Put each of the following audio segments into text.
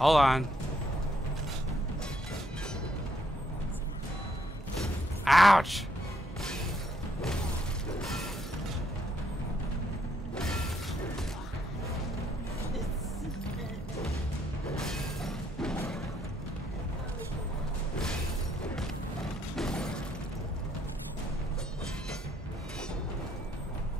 Hold on. Ouch!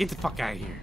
Get the fuck out of here.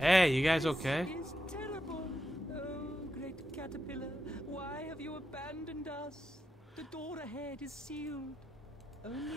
Hey, you guys okay? This is terrible. Oh, great caterpillar, why have you abandoned us? The door ahead is sealed.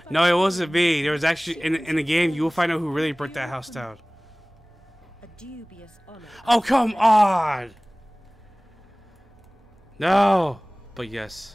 No, it wasn't me. There was actually in in the game. You will find out who really burnt that house down. A dubious honor. Oh come on! No, but yes.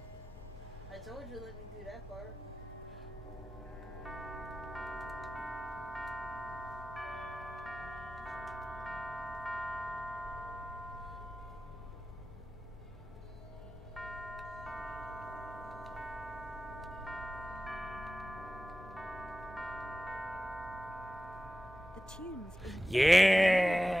Tunes. in- Yeah.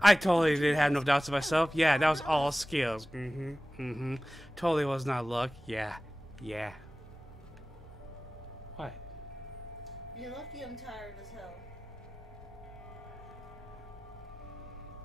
I totally didn't have no doubts of myself. Yeah, that was all skills. Mm-hmm. Mm-hmm. Totally was not luck. Yeah. Yeah. What? You're lucky I'm tired as hell.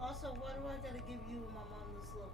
Also, why do I gotta give you and my mom this look?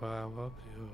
But I love you.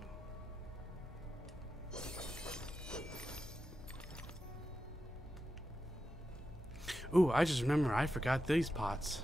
Ooh, I just remember I forgot these pots.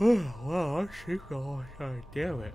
Oh, wow, I'm sick the time. Damn it.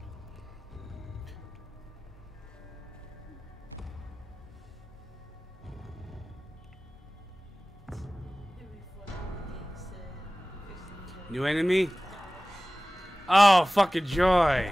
New enemy? Oh, fucking joy.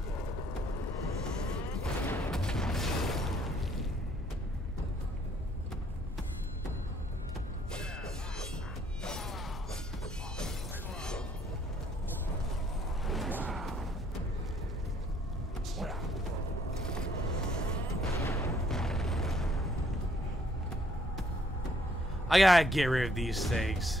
I gotta get rid of these things.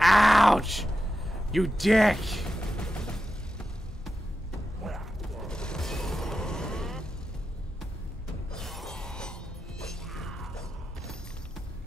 Ouch! You dick!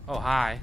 Oh, hi.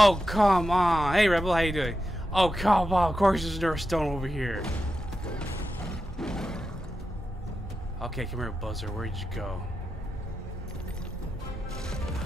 Oh, come on. Hey, Rebel, how you doing? Oh, come on. Of course there's another stone over here. Okay, come here, Buzzer. Where'd you go?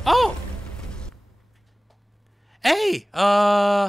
Oh! Hey, uh...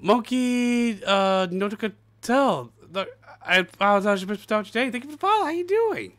Monkey, uh. The- I to talk today. Thank you for the follow. How you doing?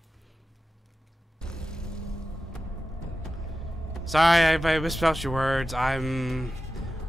Sorry, I, mispronounced your words. I'm...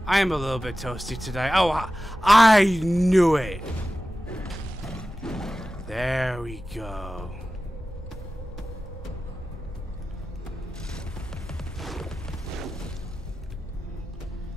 I am a little bit toasty today. Oh, I, I knew it. There we go.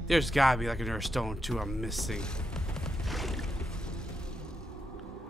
There's gotta be like another stone too I'm missing.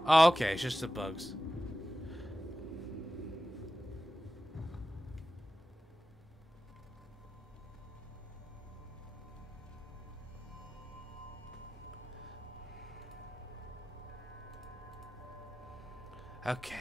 Oh, okay, it's just the bugs. Okay.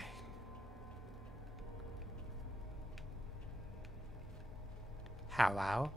Hello?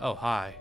Oh, hi.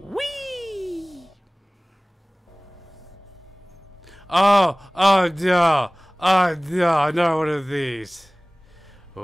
Whee! Oh, oh no. Oh no, not one of these. Whee!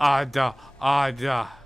Ah, oh, duh. Ah, oh, duh.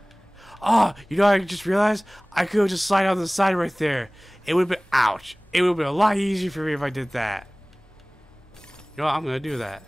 Oh, you know, I just realized I could have just slide on the side right there. It would been, ouch. It would been a lot easier for me if I did that. You know what? I'm going to do that.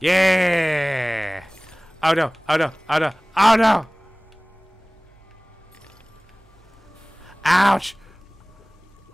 Yeah. Oh no, oh no, oh no, oh no. Ouch.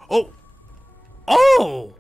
Oh. Oh.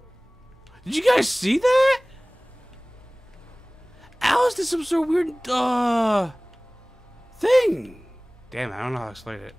Did you guys see that? Alice did some sort of weird, uh, thing. Damn, I don't know how to explain it.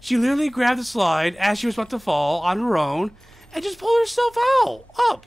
She literally grabbed the slide as she was about to fall on her own and just pulled herself out, up.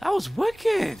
That was wicked.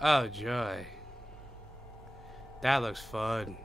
Oh, joy. That looks fun.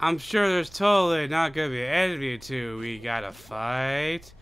I'm sure there's totally not gonna be of you two we gotta fight.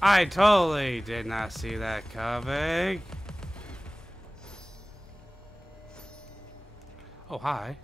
I totally did not see that coming. Oh, hi.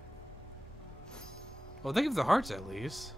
Well, think of the hearts at least.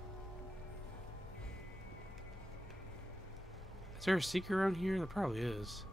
Is there a secret around here? There probably is.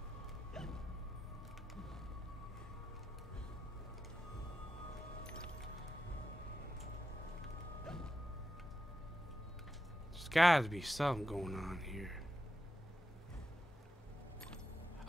Gotta be something going on here.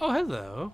Oh, hello.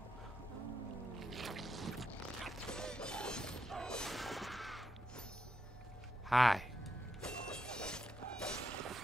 Hi.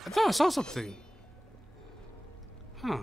I thought I saw something. Huh.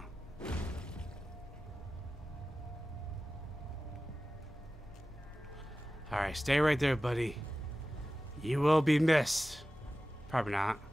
Alright, stay right there, buddy. You will be missed. Probably not.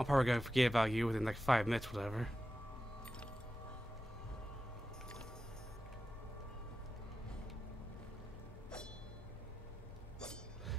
I'm probably gonna forget about you within like five minutes, whatever.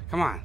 Come on.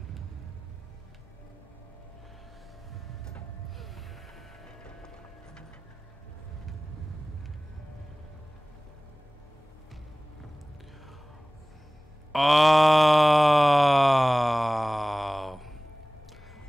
Oh.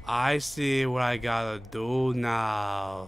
I see I gotta do now.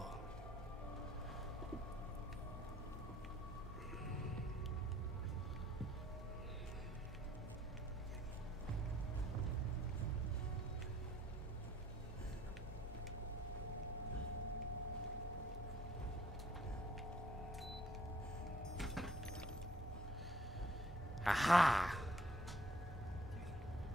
Aha!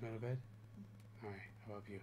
Go to bed? Alright, how about you?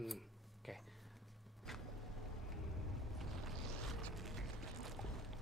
Hmm, okay.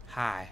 Hi.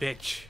Bitch.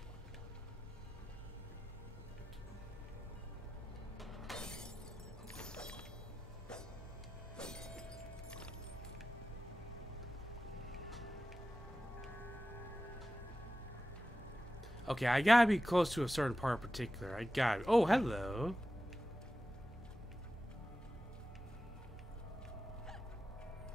Okay, I gotta be close to a certain part in particular. I got. Oh, hello.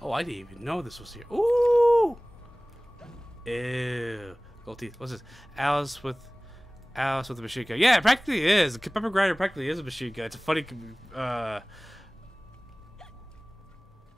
Oh, I didn't even know this was here. Ooh. Ew. Gold teeth. What's this? Alice with Alice with a machine gun. Yeah, it practically is. The pepper grinder practically is a machine gun. It's a funny. Uh.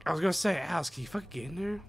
I was gonna say, Alice, can you fucking get in there?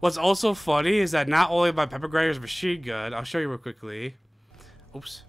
What's also funny is that not only my pepper grinder is machine gun, I'll show you real quickly. Oops.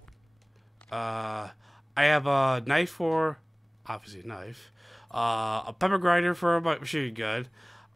Uh, I have a knife for, obviously a knife. Uh, a pepper grinder for a machine gun.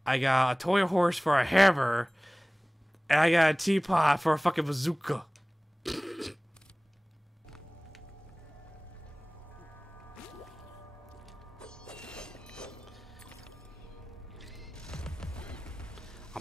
I got a toy horse for a hammer. And I got a teapot for a fucking bazooka.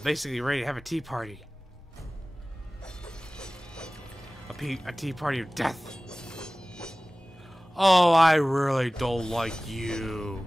Basically ready to have a tea party. A, a tea party of death. Oh, I really don't like you.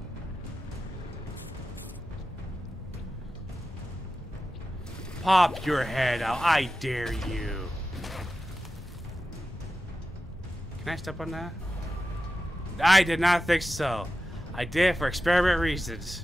Pop your head out. I dare you. Can I step on that? I did not think so. I did for experiment reasons.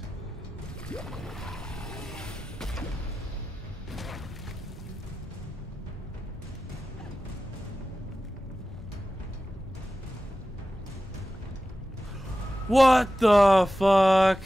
What the fuck?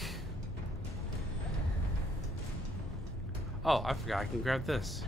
Oh, I forgot I can grab this.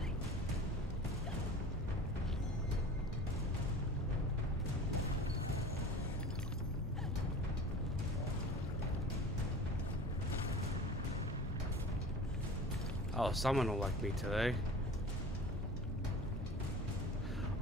Oh, someone will like me today.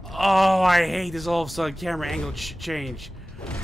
Oh, I hate this all of a sudden camera angle ch change.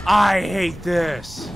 I hate this.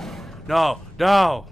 No, no.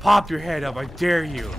Pop your head up, I dare you.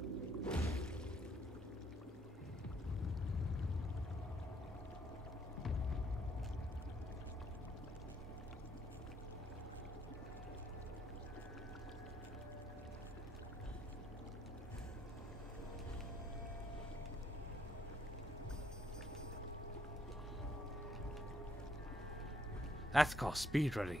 That's called speedrunning.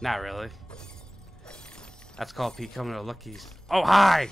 Not really. That's called becoming a lucky. Oh, hi!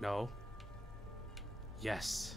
No. Yes.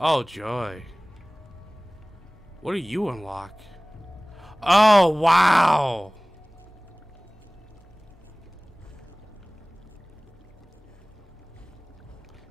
Oh, joy. What do you unlock? Oh, wow.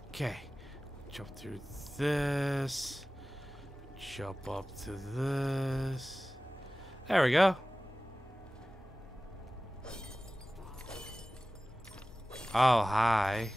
Okay. Jump through this. Jump up to this. There we go. Oh, hi.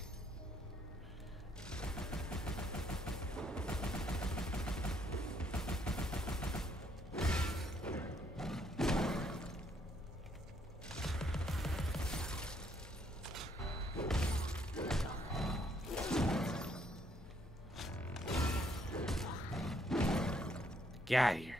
Get out of here.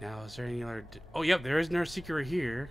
Now, is there any other... Oh, yep, there is another secret here.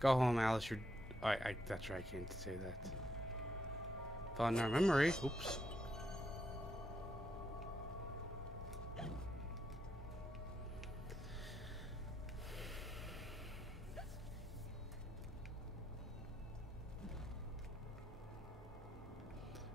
Go home, Alice. You're... I, I, that's right, I can't say that. Found our memory. Oops.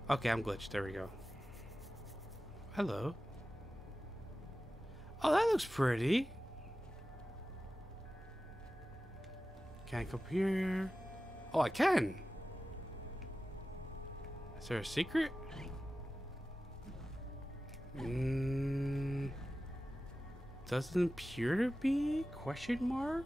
Okay, I'm glitched. There we go. Hello. Oh, that looks pretty. Can I come here? Oh, I can. Is there a secret? Mm, doesn't appear to be? Question mark?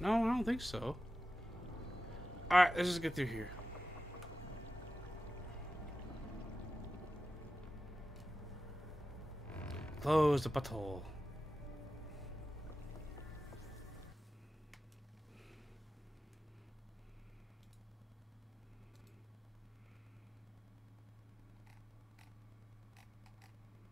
No, I don't think so. Alright, let's just get through here. Close the butthole.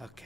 Okay.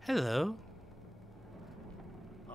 Hello.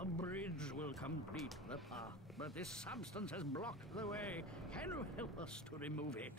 A bridge will complete the path, but this substance has blocked the way. Can you help us to remove it?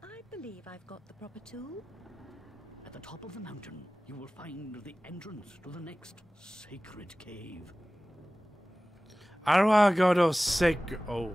I believe I've got the proper tool. At the top of the mountain, you will find the entrance to the next sacred cave. I don't want to go to sick. Oh.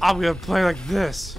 I'm gonna play like this.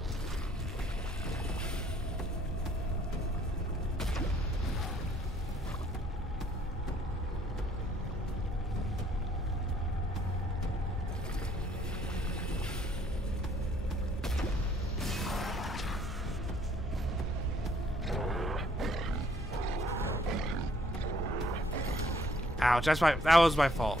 Ouch, that's my that was my fault.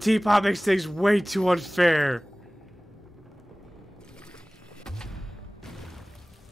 The teapot makes things way too unfair.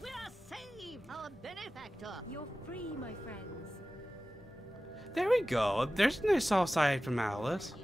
We are saved! Our benefactor! You're free, my friends. There we go. There's a nice soft side from Alice.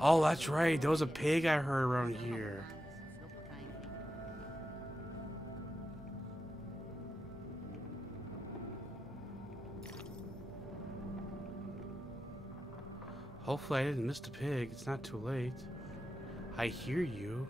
Oh, that's right. There was a pig I heard around here. Hopefully I didn't miss the pig. It's not too late. I hear you.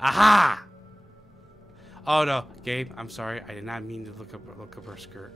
Aha! Oh no, Gabe, I'm sorry. I did not mean to look up look up her skirt.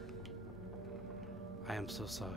I am so sorry.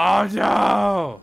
Oh no!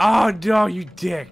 Oh no, you dick!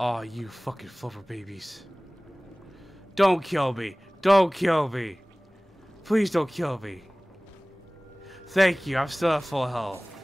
Oh, you fucking flubber babies. Don't kill me. Don't kill me. Please don't kill me. Thank you, I'm still at full health.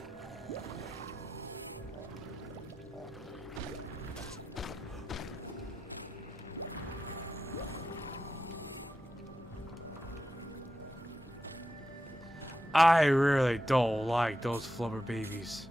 I really don't like those flubber babies.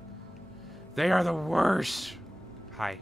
They are the worst. Hi.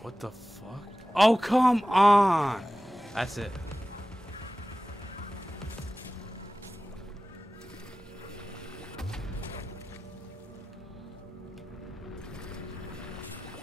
What the fuck? Oh, come on! That's it.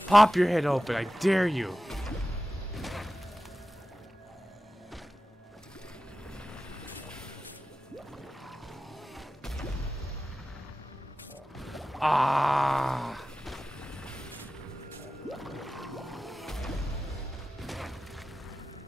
Pop your head open, I dare you. Ah.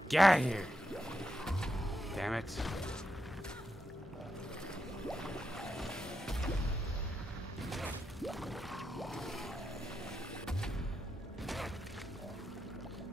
Get out of here. Damn it.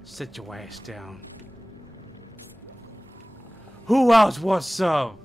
Sit your ass down. Who else wants some?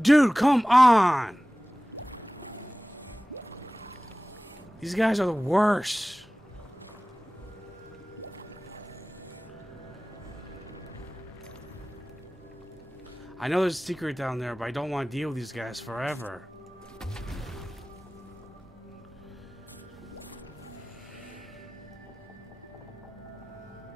Dude, come on! These guys are the worst. I know there's a secret down there, but I don't want to deal with these guys forever.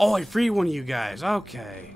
Oh, I freed one of you guys. Okay.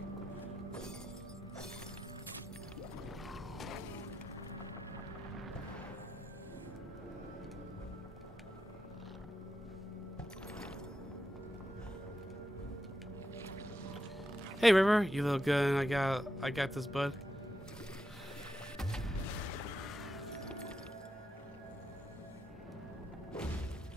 Hey River, you look good. I got I got this bud.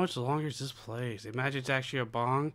Much longer is this place? Imagine it's actually a bong.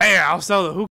Hey, I'll sell the hookah.